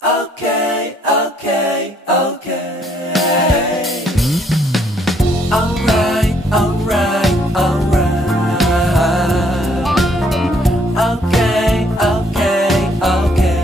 Okay, okay, okay. Alright, alright, alright. Okay, okay, okay.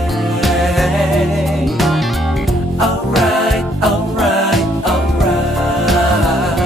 Alright, alright, alright.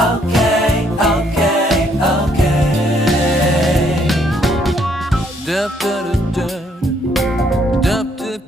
Okay, okay, okay. Da, da, da, da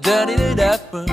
da da da da